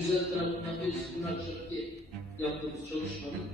güzel tarafından birisi dün akşamki yaptığımız çalışmanın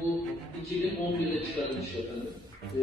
bu 2011'de çıkarılmış efendim. Ee,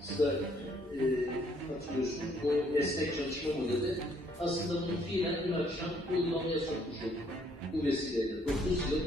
siz de e, hatırlıyorsunuz. Bu esnek çalışma modeli aslında bunu fiilen dün akşam uygulamaya sokmuş olduk. Bu vesileyle 9 yıl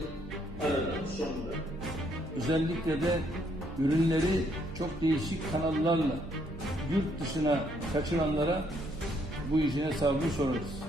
aradan sonra. Özellikle de ürünleri çok değişik kanallarla yurt dışına kaçıranlara bu işin hesabını sorarız.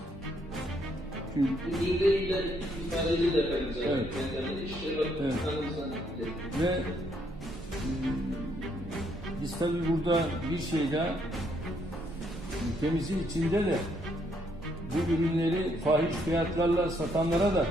Çünkü Ürünleriyle ifadeleri de efendim zaten. Evet. kendilerine işte bak Evet. ve mm, biz tabii burada bir şey daha ülkemizin içinde de bu ürünleri fahiş fiyatlarla satanlara da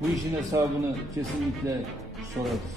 bu işin hesabını kesinlikle sorarız.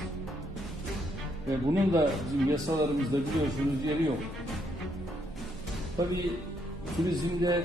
Ve bunun da bizim yasalarımızda biliyorsunuz yeri yok. Tabii turizmde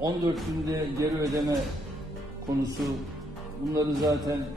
14 günde geri ödeme konusu bunları zaten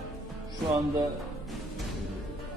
şu anda e,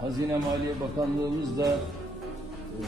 Hazine Maliye Bakanlığımız da e,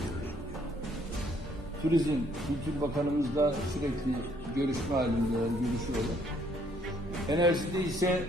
Turizm Kültür Bakanımızla sürekli görüşme halindeler, görüşüyorlar. Enerjide ise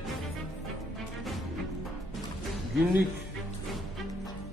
günlük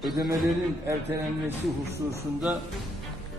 ödemelerin ertelenmesi hususunda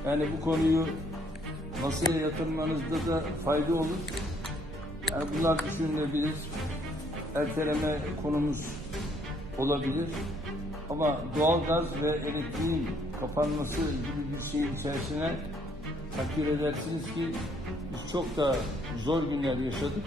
yani bu konuyu masaya yatırmanızda da fayda olur. Yani bunlar düşünülebilir. Erteleme konumuz olabilir. Ama doğalgaz ve elektriğin kapanması gibi bir şeyin içerisine takdir edersiniz ki biz çok da zor günler yaşadık.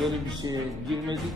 Böyle bir şeye girmedik.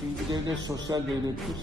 Çünkü devlet sosyal devlettir.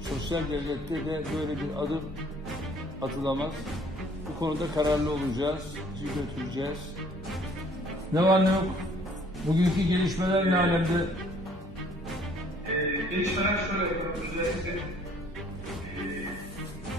Sosyal devlette de böyle bir adım atılamaz. Bu konuda kararlı olacağız, sizi götüreceğiz. Ne var ne yok? Bugünkü gelişmeler ne alemde? Ee, gelişmeler şöyle. Özellikle e,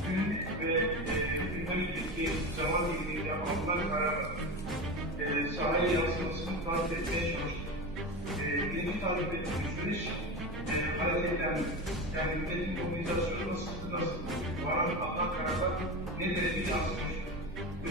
gün ve e, günlerdeki zaman diliminde alınan kararlar e, sahaya yansımasını takip etmeye çalıştık. E, birinci takip ettiğimiz süreç e. Yani ülkenin komünikasyonu nasıl, nasıl, var alınan kararlar ne derece yansımış.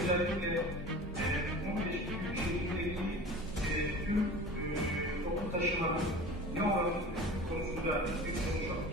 Özellikle e, 15 büyük şehirdeki e, tüm e, toplu taşımanın ne konusunda bir konuşalım.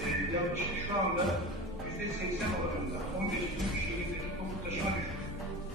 E, yaklaşık şu anda %80 oranında 15 büyük şehirdeki toplu taşıma düştü.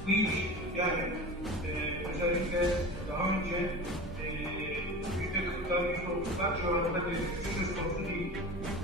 Bu şey. Yani e, daha önce e, %40'lar, %30'lar civarında bir söz konusu.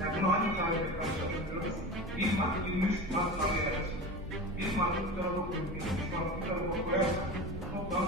Yani bunu hangi tarihle karşılaştırıyoruz? 1 Mart 23 Mart tarihi arasında. 1 Mart'ı bu tarafa koyup 23 Mart'ı bu tarafa koyarsak toplam e,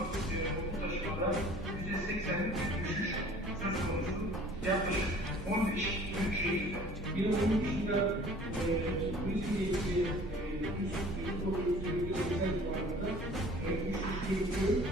toplu taşımada %80'lik bir düşüş söz konusu yaklaşık 15 büyük şehirde. Yine onun dışında e, turizmle ilgili e, doğru üzerinde özel civarında e, düşüş görülüyor.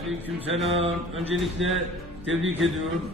Aleykümselam. Öncelikle tebrik ediyorum.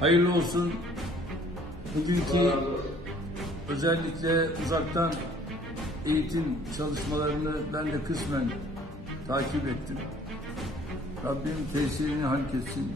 Hayırlı olsun. Bugünkü özellikle uzaktan eğitim çalışmalarını ben de kısmen takip ettim. Rabbim tesirini halk etsin.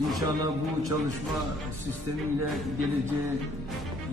İnşallah bu çalışma sistemiyle geleceğe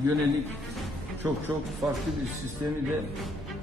yönelik çok çok farklı bir sistemi de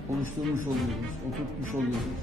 oluşturmuş oluyoruz, oturtmuş oluyoruz.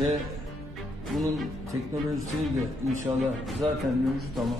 Ve bunun teknolojisini de inşallah zaten mevcut ama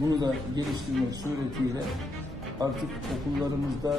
bunu da geliştirmek suretiyle artık okullarımızda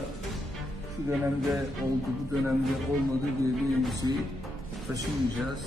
şu dönemde oldu, bu dönemde olmadı diye bir endişeyi taşımayacağız.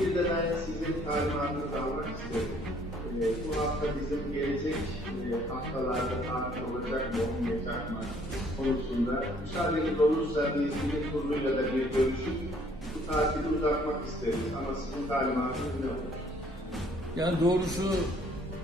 Bir de ben sizin talimatınızı almak istiyorum. Ee, bu hafta bizim gelecek e, haftalarda tatil olacak mı, olmayacak mı konusunda müsaadeniz olursa biz bilim kuruluyla da bir görüşüp tatili uzatmak isteriz. Ama sizin talimatınız ne olur? Yani doğrusu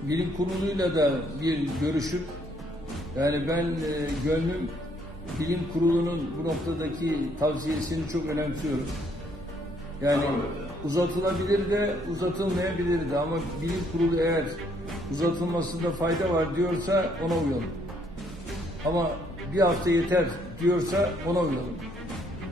bilim kuruluyla da bir görüşüp yani ben e, gönlüm bilim kurulunun bu noktadaki tavsiyesini çok önemsiyorum. Yani uzatılabilir de uzatılmayabilir de ama bilim kurulu eğer uzatılmasında fayda var diyorsa ona uyalım. Ama bir hafta yeter diyorsa ona uyalım.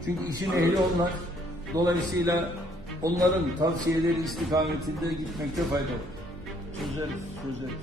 Çünkü işin ehli onlar. Dolayısıyla onların tavsiyeleri istikametinde gitmekte fayda var. Çözeriz, çözeriz.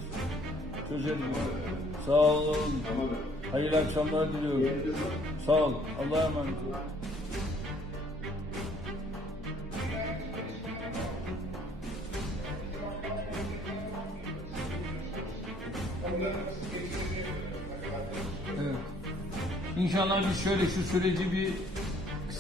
Çözeriz. Sağ olun. Hayırlı akşamlar diliyorum. Sağ ol. Allah'a emanet ol. Evet. İnşallah biz şöyle şu süreci bir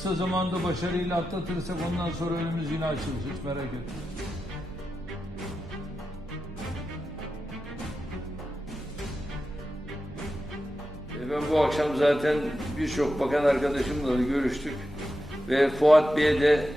kısa zamanda başarıyla atlatırsak ondan sonra önümüz yine açılır. Hiç merak etme. E, Ben bu akşam zaten birçok bakan arkadaşımla da görüştük ve Fuat Bey'e de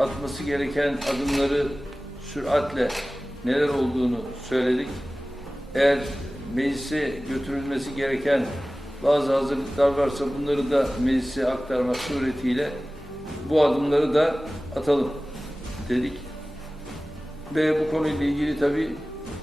atması gereken adımları süratle neler olduğunu söyledik. Eğer meclise götürülmesi gereken bazı hazırlıklar varsa bunları da meclise aktarmak suretiyle bu adımları da atalım dedik. Ve bu konuyla ilgili tabii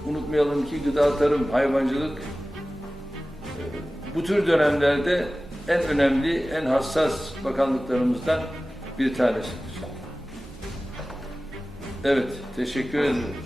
unutmayalım ki gıda, tarım, hayvancılık bu tür dönemlerde en önemli, en hassas bakanlıklarımızdan bir tanesidir. Evet, teşekkür ediyoruz.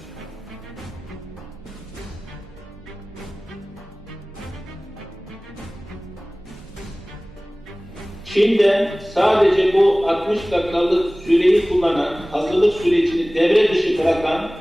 Çin'de sadece bu 60 dakikalık süreyi kullanan, hazırlık sürecini devre dışı bırakan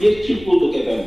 bir kit bulduk efendim.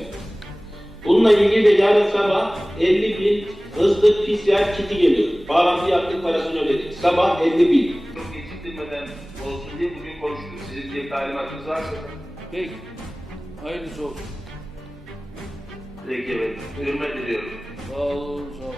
Bununla ilgili de yarın sabah 50 bin hızlı PCR kiti geliyor. Bağlantı yaptık parasını ödedik. Sabah 50 bin. Çok geciktirmeden olsun diye bugün konuştuk. Sizin bir talimatınız varsa Peki, hayırlısı olsun. peki evet. Hürmet ediyorum. Sağ olun, sağ olun.